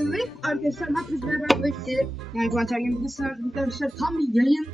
ve arkadaşlar hepiniz beraber bekleyelim. Yani Kıvançlar gibi bilgisayar arkadaşlar tam bir yayın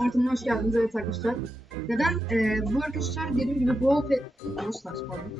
ortamına hoş geldiniz evet arkadaşlar. Neden? Ee, bu arkadaşlar dediğim gibi Brawl Pe- Brawl Stars pardon.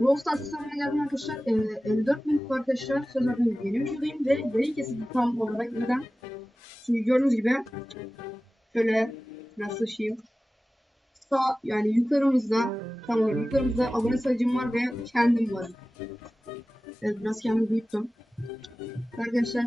Brawl Stars hesabına geldim arkadaşlar. Ee, 54 bin arkadaşlar. Söz gibi yeni videodayım ve yayın kesildi tam olarak. Neden? Çünkü gördüğünüz gibi şöyle biraz sıçayım. Sağ yani yukarımızda tam olarak yukarımızda abone sayıcım var ve kendim varım. Evet biraz kendimi büyüttüm. Arkadaşlar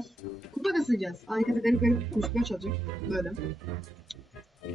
kupa kasacağız. Arkada garip garip müzikler çalacak. Böyle.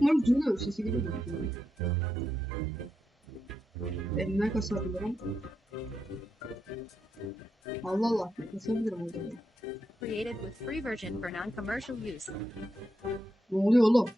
Umarım duyuluyor. Sesi geliyor. Elimden kasabilirim. Allah Allah. Kasabilirim orada. created with free version for non-commercial use. Ne oluyor oğlum?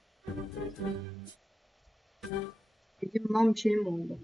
Dedim lan bir şey mi oldu?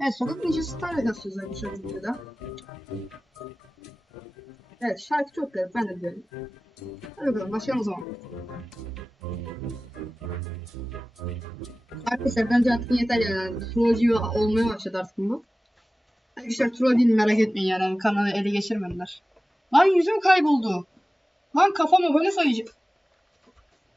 Evet sokak ninjası Star'la kasıyoruz arkadaşlar videoda. Evet şarkı çok garip ben de biliyorum. Hadi bakalım başlayalım o zaman. Arkadaşlar bence artık yeter yani. Trollcü olmaya başladı artık bu. Arkadaşlar troll değil merak etmeyin yani kanalı ele geçirmediler. Lan yüzüm kayboldu. Lan kafama böyle sayacak.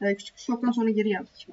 Evet, küçük şoktan sonra geri geldik.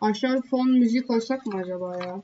Aşağı fon müziği koysak mı acaba ya?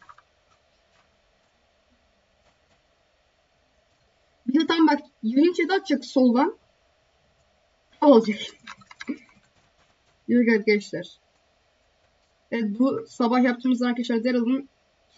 De tam bak yayın chat'i açacak soldan. Olacak. Yok arkadaşlar. Evet bu sabah yaptığımız arkadaşlar Daryl'ın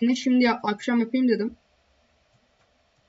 yine şimdi yap- akşam yapayım dedim.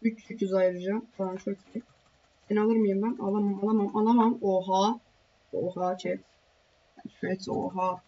300 ayrıca. Falan çok iyi. Seni alır mıyım ben? Alamam, alamam, alamam. Oha. Oha chat. Chat oha.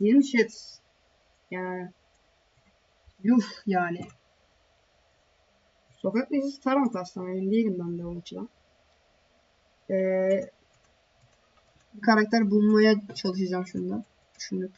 Yeni chat. Yani. Yuh yani. Sokak dizisi Tarant aslında emin değilim ben de o açıdan. Ee, bir karakter bulmaya çalışacağım şunda. Düşünüp.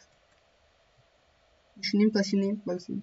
Düşüneyim taşınayım bakayım.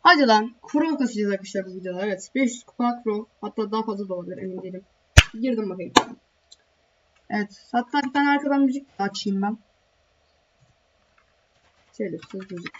Hadi lan. Kuro kasacağız arkadaşlar bu videoda. Evet. 500 kupa Kuro. Hatta daha fazla da olabilir emin değilim. Girdim bakayım. Evet. Hatta bir tane arkadan müzik açayım ben. Telifsiz müzik.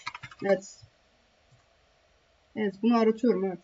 Evet. Evet bunu aratıyorum evet.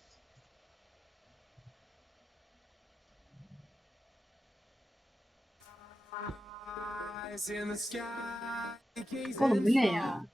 Oğlum bu ne ya?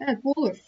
Evet bu olur.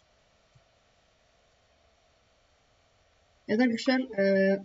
Evet arkadaşlar eee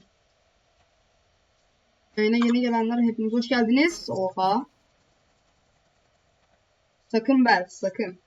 yayına yeni gelenler hepiniz hoş geldiniz. Oha. Sakın Bel sakın.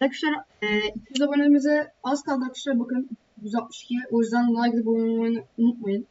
Arkadaşlar eee 200 abonemize az kaldı arkadaşlar bakın 162 o yüzden like abone olmayı unutmayın.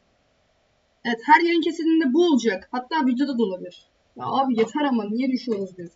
Evet her yayın kesildiğinde bu olacak. Hatta videoda da olabilir. Ya abi yeter ama niye düşüyoruz biz?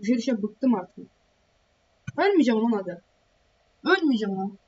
Düşe düşe bıktım artık. Ölmeyeceğim lan hadi. Ölmeyeceğim lan.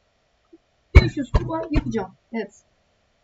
500 kupa yapacağım. Evet.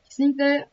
Kesinlikle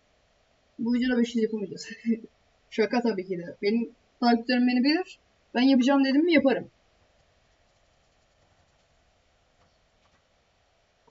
bu videoda 500 yapamayacağız. Şaka tabii ki de. Benim takipçilerim beni bilir. Ben yapacağım dedim mi yaparım.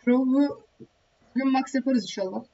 Crow'u bugün max yaparız inşallah.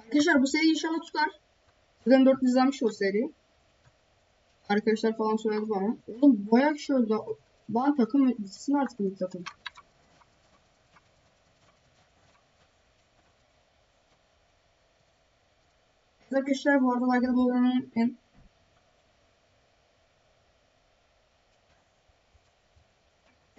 Arkadaşlar bu seri inşallah tutar. Zaten 4 izlenmiş o seri. Arkadaşlar falan söyledi bana. Oğlum bayağı kişi öldü. Takım bitsin artık bir takım. Arkadaşlar bu arada like abone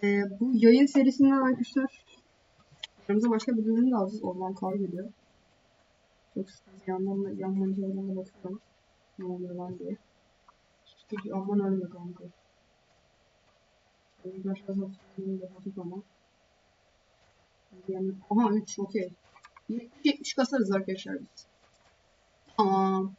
Ee, bu yayın serisinden arkadaşlar aramıza başka bir bölüm de alacağız. Orman kar geliyor. Çok sıkıntı. Yandan, yandan yandan bakıyorum. Ne oluyor lan diye. Çünkü aman ölme kanka. Başka satışlarım da hafif ama. Yani, aha 3 okey. 70 kasarız arkadaşlar biz. Tamam.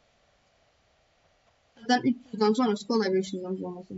Zaten 300'den sonrası kolay 500'den sonrası.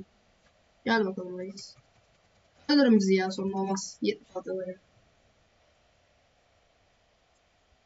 Gel bakalım reis. Alırım bizi ya sorun olmaz. 70 atıyorlar.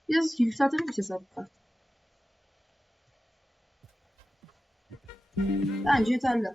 Biraz yükseltebilir miyiz hatta? Bence yeterli.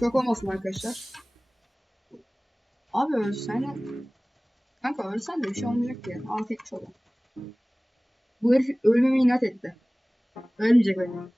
Çok olmasın arkadaşlar. Abi ölsene. Kanka ölsen de bir şey olmayacak ki. Etmiş olan. Bu herif ölmeme inat etti. Ölmeyecek oyun.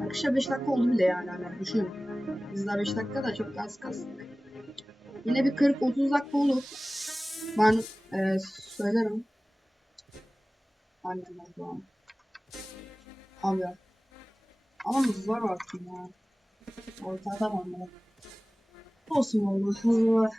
Arkadaşlar 5 dakika oldu bile yani. Hani düşünün. Biz daha 5 dakika da çok az kastık. Yine bir 40-30 dakika olur. Ben e, söylerim. Annem falan. Abi. Ama zor artık ya. Ortada tamam ya. Olsun olmaz. Allah.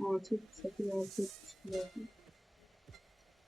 Altı, sekiz, altı, yetmiş, altı.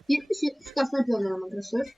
70-70 kasma planlıyorum arkadaşlar.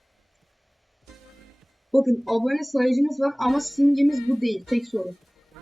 Bakın abone sayıcımız var ama simgemiz bu değil. Tek sorun.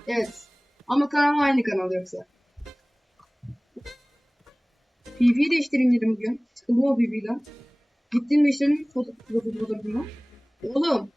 Evet. Ama kanal aynı kanal yoksa. PV'yi değiştireyim dedim bugün. Sıkıldım o PV'den. Gittim değiştirdim foto foto fotoğrafımı. Oğlum.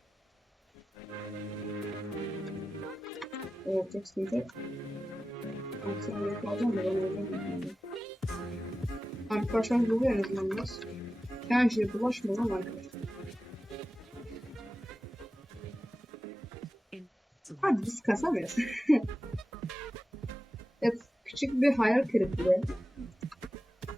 Evet çok sıkıntı. Aksiyonları kalacağım da ben en azından biraz. Her şeye bulaşmadan arkadaşlar. Hadi biz kasamıyoruz. evet, küçük bir hayal kırıklığı.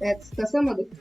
Evet, kasamadık.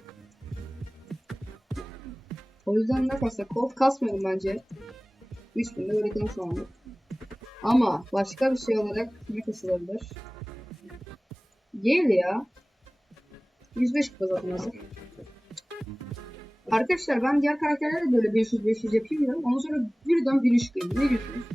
O yüzden ne kasak? Kod kasmadım bence. 3000'de üretim şu anda. Ama başka bir şey olarak ne kasılabilir? Gel ya. 105 kupa zaten hazır. Arkadaşlar ben diğer karakterlere böyle 500-500 yapayım dedim. Ondan sonra birden bir iş koyayım. Ne diyorsunuz?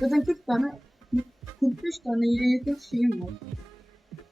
Zaten 40 tane 45 tane yere yakın şeyim var.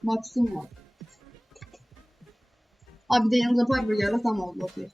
Max'ım var. Abi de yanımda Piper geldi tam oldu okey.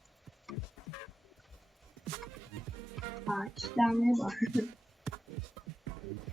Ha işlemeye bak.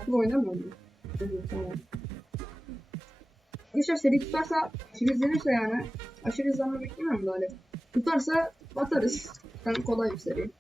Bu oynamıyor mu? Evet, tamam. Arkadaşlar seri tutarsa aşırı izlenirse yani aşırı izlenme beklemiyorum böyle. Tutarsa batarız. Yani kolay bir seri.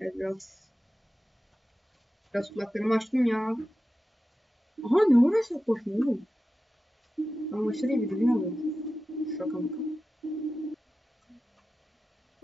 Evet biraz Biraz kulaklarımı açtım ya. Aha ne uğraşsak boşuna oğlum. Ama aşırı iyi bir dilin oluyor. Şaka maka.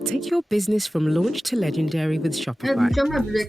Take your business from launch to legendary with Shopify.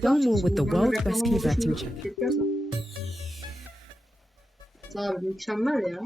Learn more with the Ben world's best checker. çekersem. Abi mükemmel ya.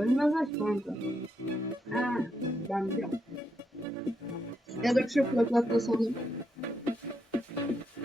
Ölmezler ki kanka. Ha, ben biliyorum. Ya da şu kulaklıkla salayım.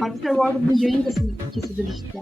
Arkadaşlar bu arada bu yayın da kesilir işte.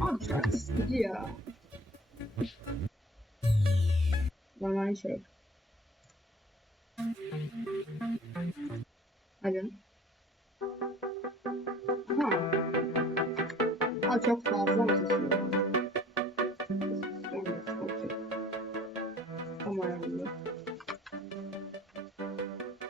Abi şarkı sıkıcı ya. Ben aynı şey.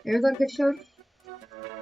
Evet arkadaşlar.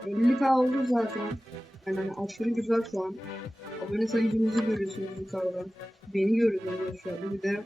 50k oldu zaten. Yani aşırı güzel şu an. Abone sayıcımızı görüyorsunuz yukarıdan. Beni görüyorsunuz aşağıda. Bir de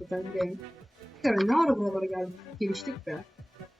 zaten benim. Yani ne ara buralara geldik? Geliştik be.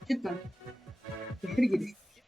Cidden. Aşırı geliştik.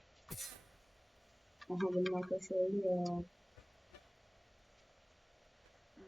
Aha benim arkadaşlar öldü ya.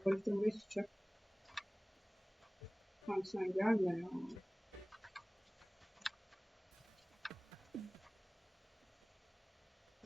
De buraya çıkacak. Kanka sen gelme ya.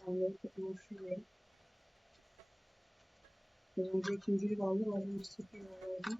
Kapımı şuraya. Az önce ikincilik aldı. Bazen bir sıfır oldu.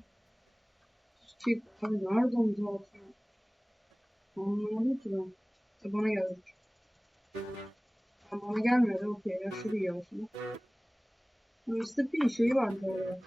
Skip. Abi nereden dağıtıyor? Anlamadım ki ben. İşte bana geldi. Ha, bana gelmedi. Okey. Aşırı iyi aslında. Mr. P şeyi vardı orada.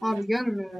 Abi gelme.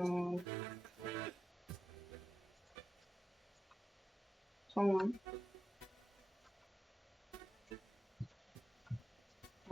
Tamam.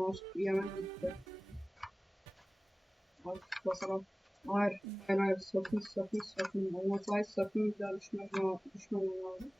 Mouse yemek gitti. Abi basalım. Hayır, hayır, hayır, sakın, sakın, sakın. Olmaz, hayır, sakın bir daha düşmem, düşmem lazım.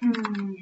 Hmm.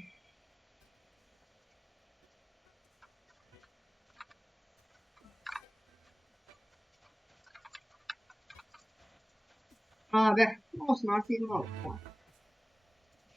Abi, olsun artık 20 aldık. Tamam.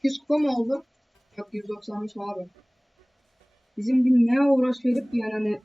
100 kupa mı oldu? Yok 195 abi. Bizim bir ne uğraş verip yani hani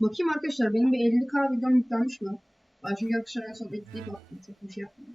Bakayım arkadaşlar benim bir 50k videom yüklenmiş mi? Ben çünkü arkadaşlar en son ekleyip attım. Çok bir şey yapmadım.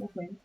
Bakayım.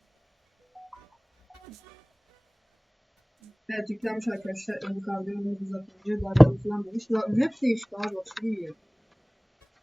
Evet yüklenmiş arkadaşlar. Ön kaldırımını uzatınca daha da falan demiş. Ya map değişti abi. Aşırı iyi.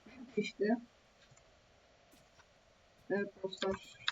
Map değişti. Evet dostlar.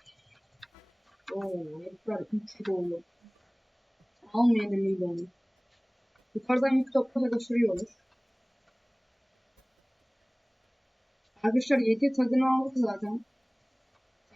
Oo, yapılar 3 oldu. Almayalım iyi onu. Yukarıdan yük iyi olur. Arkadaşlar YT tagını aldık zaten.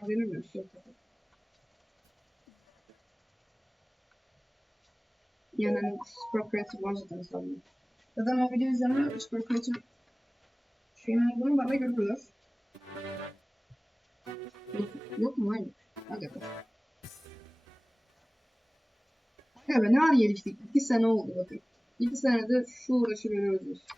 Tagını mı? Şey tadı. Yani Super Creative zaten sanırım. Zaten o video izlemeyi Super Creative şeyin olduğunu bana görürler. Yok, yok mu? Hayır. Hadi bakalım. Be ne ara geliştik? İki sene oldu bakın. İki senede şu uğraşı veriyoruz biz.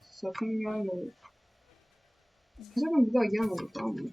Sakın gelmeyin. Sakın bir daha gelmeyin tamam mı?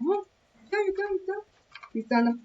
Aha! Gel yüklen yüklen. Yüklendim.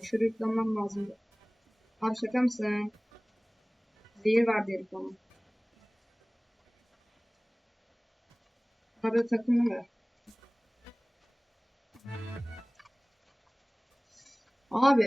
Aşırı yüklenmem lazım. Abi şaka mısın? Zehir verdi herif bana. Abi takımını ver. Abi.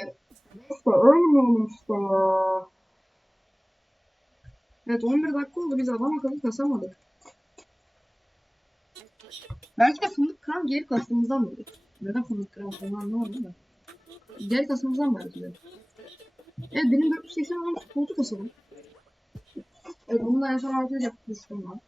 İşte ölmüyorum işte ya. Evet 11 dakika oldu biz adam akıllı kasamadık. Belki de fındık kıran geri kastığımızdan mıdır? Neden fındık kıran onu anlamadım da. Geri kastığımızdan belki de. Evet benim 480 olan koltuk kasalım. Evet onu da en son ortaya yapmıştım ben.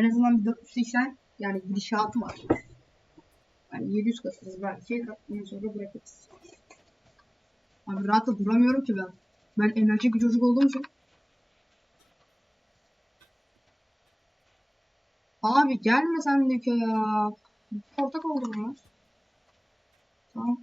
En azından bir 480 yani gidişatım var. Yani 700 kasarız belki. Ondan sonra bırakırız. Abi rahat da duramıyorum ki ben. Ben enerji bir çocuk olduğum için. Abi gelme sen ki ya. Ortak oldum ya. Tamam.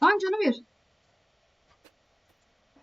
Tamam canı bir.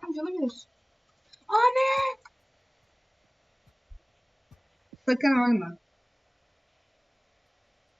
Tamam canı bir. Abi. Sakın ölme.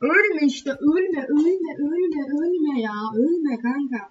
Ölme işte ölme ölme ölme ölme ya ölme kanka.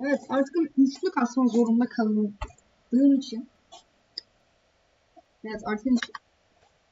Evet artık üçlü kasma zorunda kaldığım için. Evet artık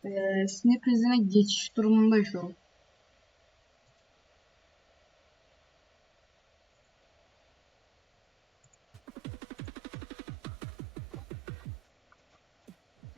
eee sinir krizine geçiş durumunda şu an.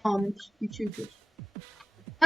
Tamam 3 3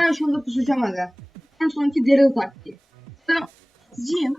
Ben şurada pusacağım aga. En sonki Daryl taktiği. Ben ciyim.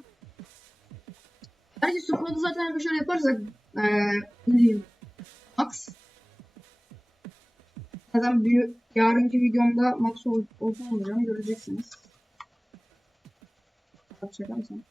Belki squad'ı zaten arkadaşlar yaparsak eee ne diyeyim Max Zaten bir yarınki videomda Max ol, olsun olacağını göreceksiniz. Bak şaka mısın?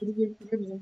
Kedi gelip bize.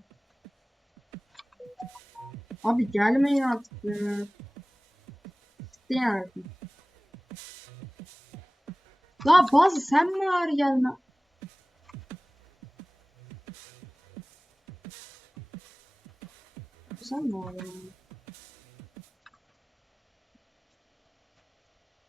Abi gelmeyin artık be. Gitti yani. La bazı sen mi ağır gelme? Sen mi ağır gelme?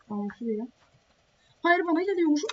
Tamam şuraya. Hayır bana geliyormuşum.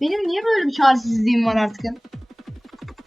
Benim niye böyle bir çaresizliğim var artık?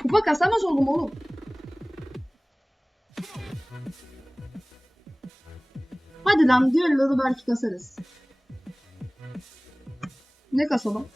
Kupa kasamaz oldum oğlum. Lan diğerleri belki kasarız. Ne kasalım?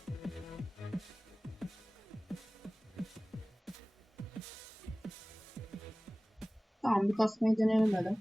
Tamam bir kasmayı deneyelim öyle.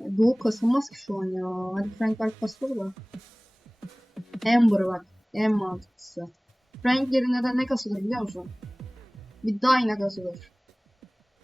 E, Doğu kasılmaz ki şu an ya. Hadi Frank belki kasılır da. Amber bak. En mantıklısı. Frank yerine de ne kasılır biliyor musun? Bir Dyna kasılır.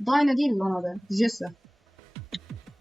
Dyna değil lan adı. Jesse.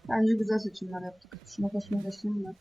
Bence güzel seçimler yaptık. Şuna kasmayı geçeyim ben.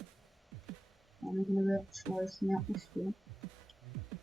Yani bunu da şurasını yapmış diyorum.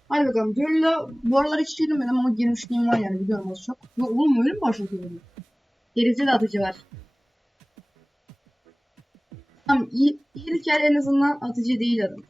Hadi bakalım. Düğünle bu aralar hiç girmedim ama girmişliğim var yani biliyorum az çok. Ya oğlum öyle mi başlatıyor bunu? Gerisi de atıcı var. Tamam İ- İlker en azından atıcı değil adam.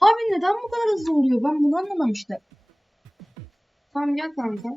Abi neden bu kadar hızlı oluyor? Ben bunu anlamamıştım. Tamam gel kanka.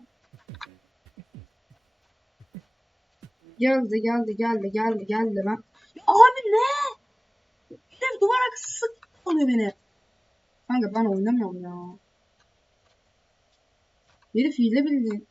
Geldi geldi geldi geldi geldi ben. Abi ne? Herif duvar arkası sık oluyor beni. Kanka ben oynamıyorum ya. Herif hile bildi.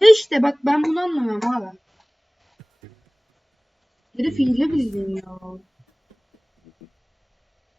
İşte bak ben bunu anlamıyorum abi. Herif hile bildiğin ya.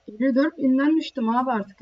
54 binden düştüm abi artık.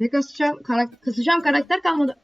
Ne kasacağım, karak kasacağım karakter kalmadı.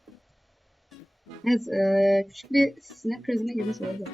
Evet, eee, küçük bir sinir krizine girmiş oldu.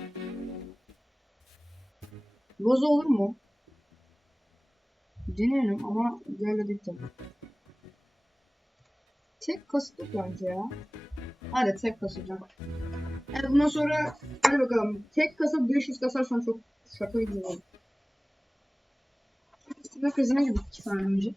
Boz olur mu? Deneyelim ama böyle değil tabii. Tek kastık bence ya. Hadi tek kasacağım. Evet bundan sonra hadi bakalım. Tek kasıp 500 kasarsan çok şaka gibi olur. Sinir krizine girdik 2 saniye önce.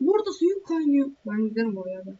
Burada suyun kaynıyor. Ben giderim oraya da.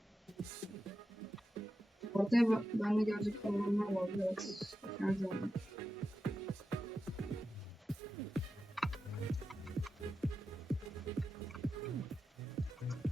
Ortaya ba- benle gelecek olanlar var. Evet. Her zaman.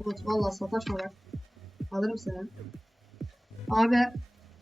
Evet valla sataşma bak. Alırım seni. Abi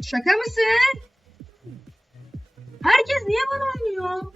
şaka mısın? Herkes niye bana oynuyor?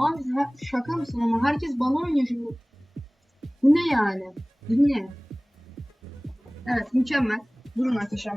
Abi şaka mısın ama herkes bana oynuyor şimdi. Bu ne yani? Ne? Evet mükemmel. Durun arkadaşlar.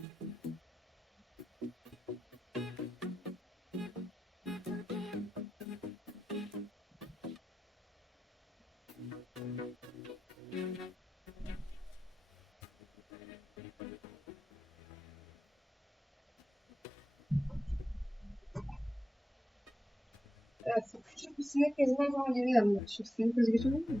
Bir sinek gezinden sonra geri geldim. Şu sinek gezi geçebilir mi?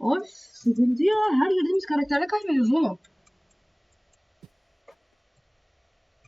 Abi sıkıntı ya. Her girdiğimiz karakterle kaybediyoruz oğlum.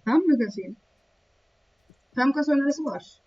Hem mi kasayım? Hem kasa önerisi var.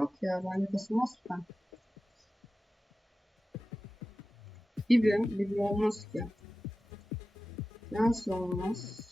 Yok ya bence kasılmaz ben. Bibi, Bibi olmaz ki. Nasıl olmaz?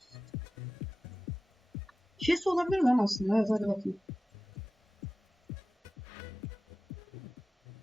Şes olabilir lan aslında. Evet hadi bakayım.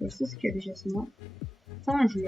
Hırsız kedi şesi mi? Tanju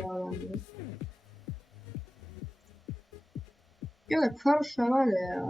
ya da kar şövalye ya.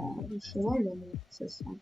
Şövalye mi seslen?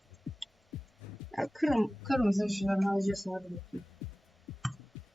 Ya kırm kırmızı ışınların harcıyorsun hadi bakayım.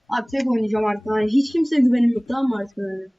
Abi tek oynayacağım artık. Yani hiç kimseye güvenim yok tamam mı artık öyle.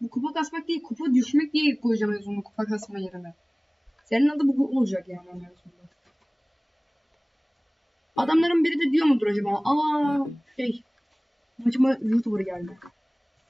Bu kupa kasmak değil, kupa düşmek diye koyacağım en sonunda kupa kasma yerine. Senin adı bu olacak yani en sonunda. Adamların biri de diyor mudur acaba? Aa şey. Maçıma YouTuber geldi.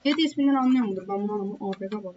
Yedi isminden anlıyor mudur? Ben bunu anlamam. AFK var.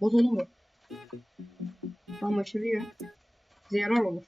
Boz olur mu? Tam aşırıyor. Ziyarar olur.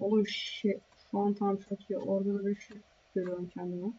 Oğlum şey, şu an tam çatıyor. Orada da bir şey görüyorum kendime.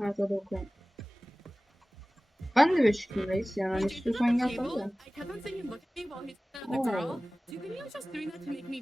Evet hadi okuyalım. Ben de 5 gündeyiz yani hani istiyorsan gel tabii de.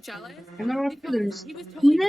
Jealous? Hemen bakabiliriz. Ne?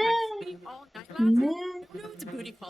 Ne?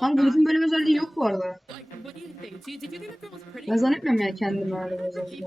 Herifin böyle bir özelliği yok bu arada. Ben zannetmiyorum ya kendimi öyle bir özelliği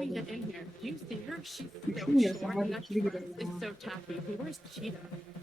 short Hadi ikili gidelim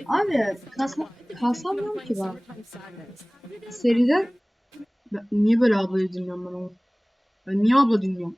Abi kasma, kasamıyorum ki ben. Seriden ben, niye böyle ablayı dinliyorum ben onu? Ben niye abla dinliyorum?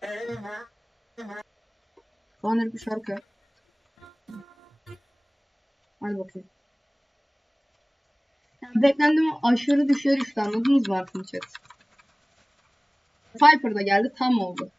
Herif bir şarkı. Hadi bakayım. Yani beklendim aşırı düşüyor düştü anladınız mı artık chat? Viper da geldi tam oldu.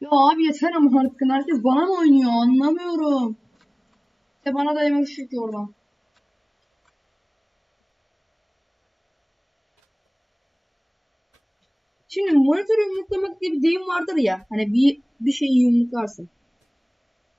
Ya abi yeter ama artık herkes bana mı oynuyor anlamıyorum. İşte bana da yemek çıkıyor oradan. Şimdi monitörü yumruklamak diye bir deyim vardır ya. Hani bir bir şeyi yumruklarsın.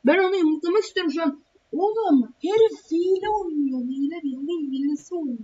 Ben onu yumruklamak istiyorum şu an. Oğlum herif hile oynuyor. Hile bildiğin hilesi oynuyor.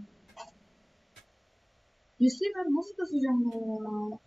Listeyi ben nasıl kasacağım ya?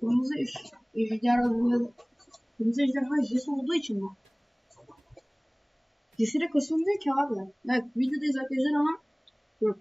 Kırmızı iş, ejderha, kırmızı ejderha Jess olduğu için? Jess'e de kasılmıyor ki abi. Evet videodayız arkadaşlar ama yok.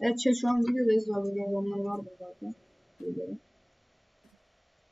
Evet şey şu an videodayız abi. Onlar vardır zaten. Videoda.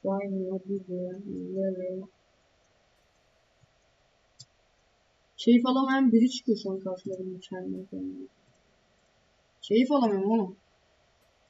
Vay ne video. Böyle. Keyif alamayan biri çıkıyor şu an karşıma benim kendime. Keyif alamıyorum oğlum.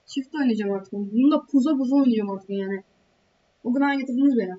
Çift oynayacağım artık. Bunu da puza puza oynayacağım artık yani. O kadar getirdiniz beni.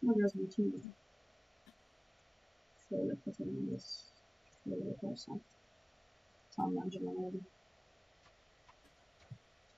Şuna biraz bakayım. Şöyle katalım biraz. Şöyle yaparsam. Tamam bence ben oldu.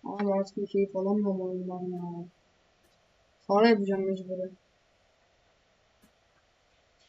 Abi artık keyif alamıyorum oyundan ya. Sonra yapacağım mecburi.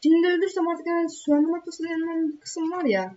Şimdi ölürsem artık yani sönme noktası denilen bir kısım var ya.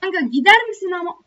Kanka gider misin ama?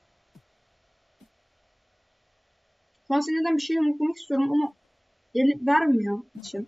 Şu an seneden bir şey yumruklamak istiyorum ama eli vermiyor içim.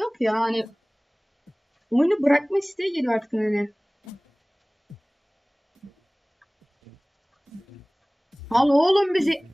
Yok ya hani oyunu bırakma isteği geliyor artık hani. Al oğlum bizi.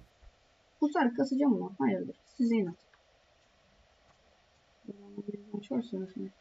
Kusar kasacağım ama hayırdır. Size inat. Açarsın şimdi.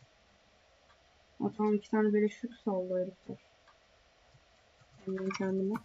Ha tamam iki tane böyle şut saldı herifler. Ben kendime.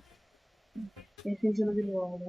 Herifin canı bir bu arada.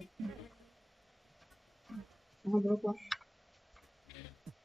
Aha drop var.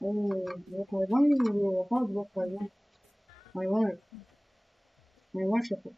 Oo, drop hayvan vuruyor. Oha drop hayvan. Hayvan herif. Hayvan şaka.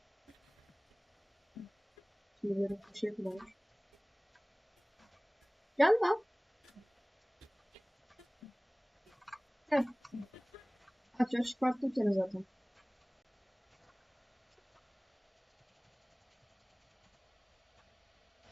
Şimdi böyle bir şey kullanır. Gel lan. Kaç yaş çıkarttım seni zaten.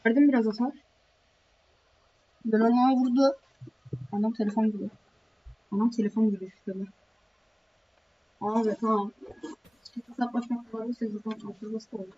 Verdim biraz hasar. Ben ona vurdu. Anam telefon gibi. Anam telefon gibi şöyle. Abi tamam. Hesaplaşmak var. Siz zaten açılması da olur.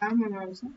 Gelmiyor sen.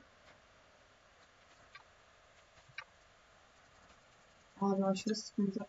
Abi aşırı sıkıntı.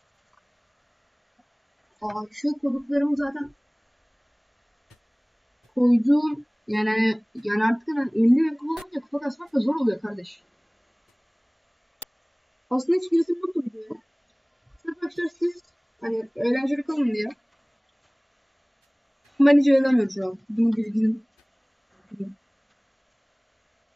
Aa şu koduklarımı zaten koyduğum yani yani artık ben 50 ve kullanınca kupa kasmak da zor oluyor kardeş. Aslında hiçbirisi yoktu videoya. Arkadaşlar siz hani eğlenceli kalın diye. Ben hiç eğlenmiyorum şu an. Bunu bilginin.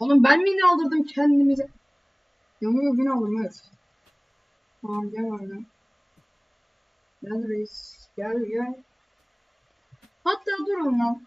Oğlum ben mi yine aldırdım kendimize? Yanıyor beni aldım evet. Tamam gel orada. Gel reis. Gel gel. Hatta dur ondan.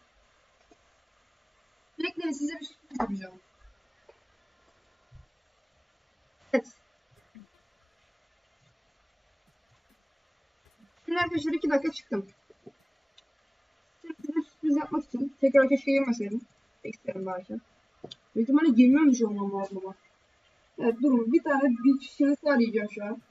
Bekleyin size bir şey yapacağım. Evet. Şimdi arkadaşlar iki dakika çıktım. Size sürpriz yapmak için tekrar keşke girmeseydim. İsterim belki. Büyük ihtimalle girmiyormuş olmam lazım ama. Evet durun bir tane bir şahıs arayacağım şu an.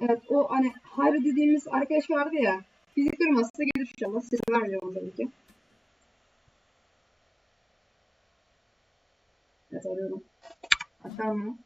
Evet o hani Hayri dediğimiz arkadaş vardı ya. Bizi kırmazsa gelir inşallah. Size vereceğim onu tabii ki. Evet arıyorum. Açar mı?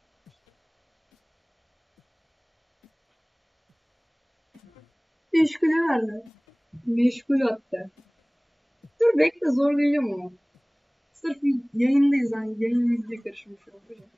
Meşgule verdi. Meşgul attı. Dur bekle zorlayacağım onu. Sırf yayındayız hani yayın video karışmış olacak.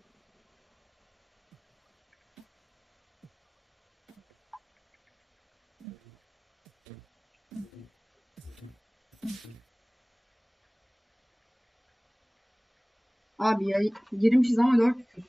Abi ya girmişiz ama 400.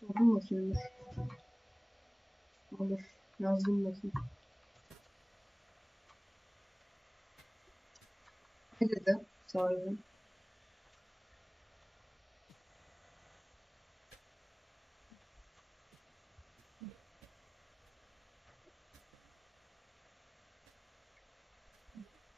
Sordum bakayım dur. Olur. Yazdım bakayım. Ne dedi sahibi?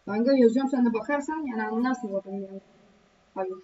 Kanka yazıyorum sen de bakarsan yani anlarsın zaten yani. Hayır.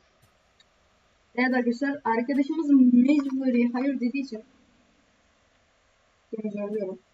Evet arkadaşlar arkadaşımız mecburi hayır dediği için seni zorluyorum.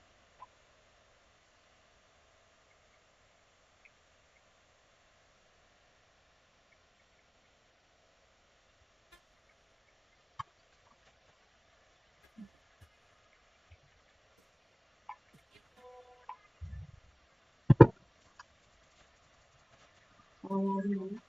Bana.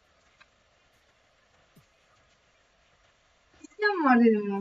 İsteyen var dedim ya.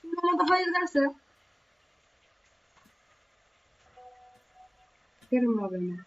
Şimdi ona da hayır derse. Yerim var benim.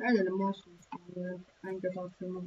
Verelim olsun. Yani en kötü aksiyonu.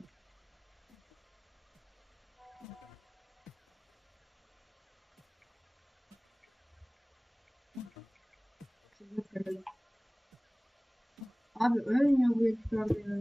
Abi ölmüyor bu ekipler ya.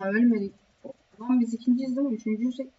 Aa ölmedik. Lan biz ikinciyiz değil mi? Üçüncüysek.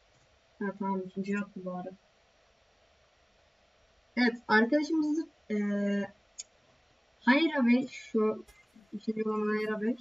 Ha tamam ikinci yaptı bari. Evet arkadaşımız eee Hayra Bey şu ikinci olan Hayra Bey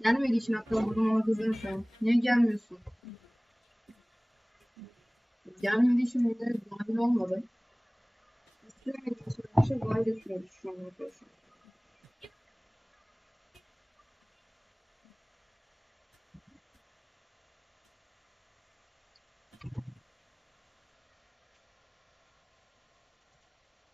gelmediği için hatta buradan ona kızıyorum şu an. Niye gelmiyorsun? Gelmediği için bir de dahil olmadı.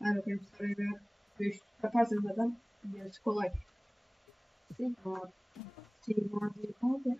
Bakayım sarıya bir beş yaparsanız zaten kolay. Sigma. Sigma değil abi.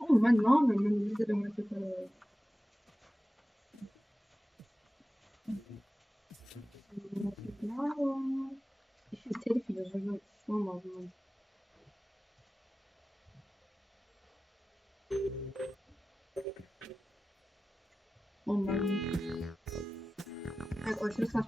Oğlum ben ne yapıyorum? Ben İngilizce yaparım. Sigma. İşte telif yüzden Olmaz mı? Olmaz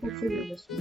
bir şey diyorsun.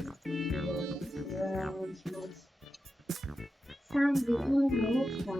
Sen de öyle lütfen.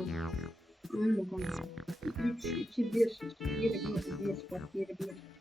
Öyle konuş. 3, 2, 1. 1, 1, 1. Bak 1, 1.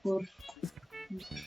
Vur.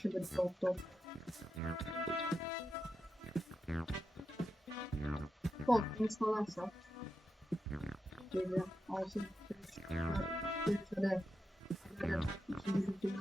Şıdır top top. Top. Instalarsa. 7, 6, 3, 4, 3, 4, 2, 1, 2, 1.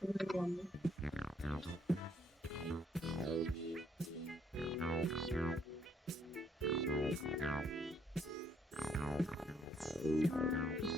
Şöyle yani.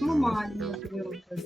Ama mahallinde oturuyorum tabii.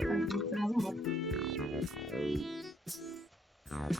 Ben itirazım var.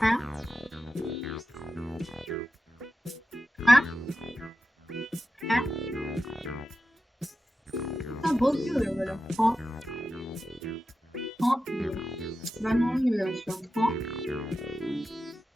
Ha? Ha? Ha? Diyor ya böyle. Ha? Ha? diyor. Ben onun gibi an. Ha?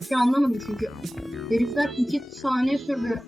Bir şey anlamadım çünkü. Herifler iki saniye sürdü.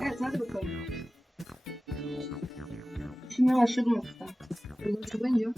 Evet hadi bakalım. Şimdi başladım usta. Yolu çıkınca.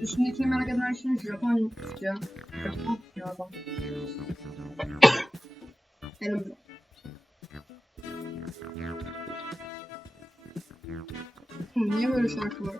Üstündekini merak eden şimdi Japonca. Japon ya adam. Elim. Hmm, niye böyle şarkı var?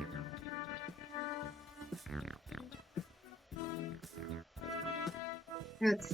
Evet.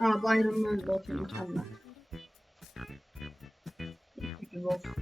Aa bayramın öldü oturdu olsun.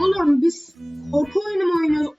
Oğlum biz korku oyunu mu oynuyoruz?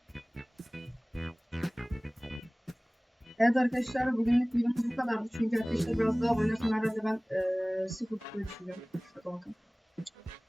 Evet arkadaşlar bugünlük videomuz bu kadardı çünkü arkadaşlar biraz daha oynasam herhalde ben eee sıfır tutuyor düşünüyorum. Şaka bakın.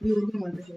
Bir yorgunum arkadaşlar.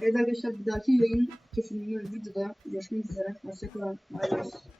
Evet arkadaşlar bir dahaki yayın kesinlikle videoda görüşmek üzere. Hoşçakalın. Bye bye.